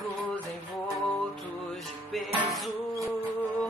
sacos envoltos de peso.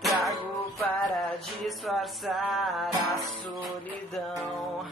Trago para disfarçar a solidão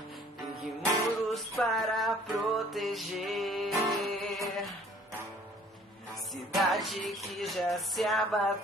e muros para proteger. Cidade que já se abateu.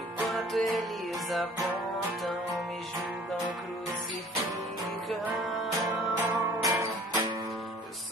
Enquanto eles apontam, me julgam, crucificam.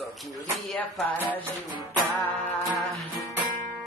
Só queria parar de lutar.